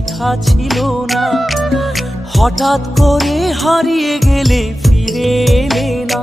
দেখা ছিল না। হঠাৎ করে হারিয়ে গেলে ফিরে এলে না।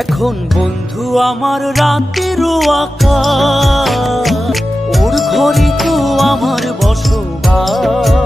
এখন বন্ধু আমার রাতেরও আকাশ ওর ঘরে তো আমার বসবাস।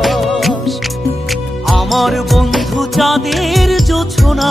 আমার বন্ধু চাঁদের জোছনা,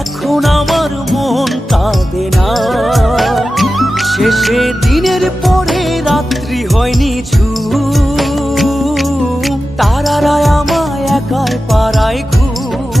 এখন আমার মন কাঁদে না। শেষে দিনের পরে রাত্রি হয়নি তারারা আমায় পাড়ায় ঘুম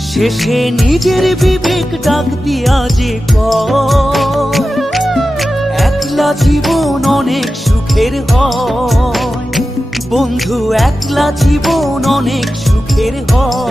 শেষে নিজের বিবেক ডাক দিয়া যে একলা জীবন অনেক সুখের হয়। বন্ধু, একলা জীবন অনেক সুখের হয়।